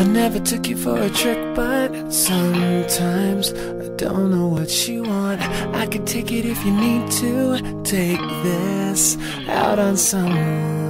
I never took you for a trick, but sometimes I don't know what you want. I could take it if you need to. Take this out on someone.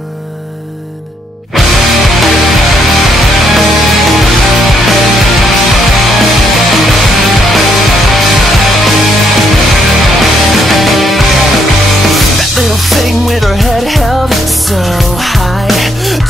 with her head held so high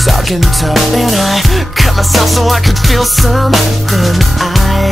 Talking tough and I myself so I could feel something I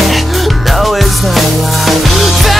know is not alive.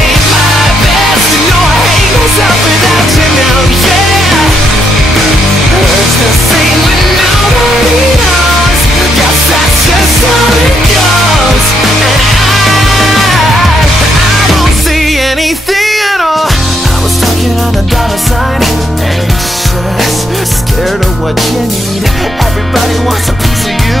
what you need. Everybody wants a piece of you.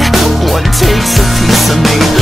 Everyone takes a piece of me.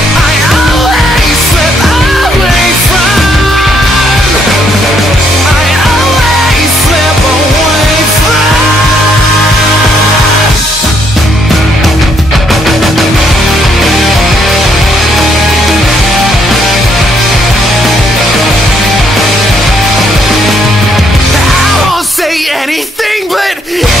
anything but